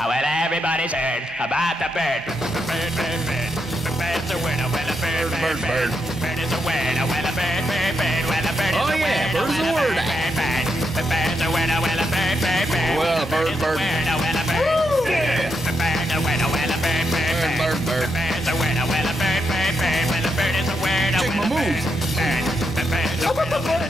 Oh, well, everybody's heard about the bird. Bird, bird, bird. The bird's a winner. Well, a bird, bird, bird. Bird is a winner. Well, a bird, bird, bird. Well, a bird is Oh, yeah, bird's a word. bird, bird, bird. The bird's a winner. Well, a bird, bird, bird. Well, a bird, is a bird. winner. Well, a bird. yeah. The bird's a winner. Well, a bird, bird, Bird, bird, bird. The bird's a winner. Well, a bird, bird, bird. Well, a bird is a winner. Check my moves. bird, bird. The bird's a winner. Well,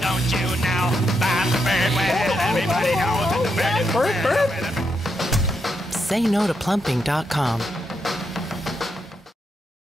don't you the bird? Well, everybody knows that the bird Bird, bird. Well,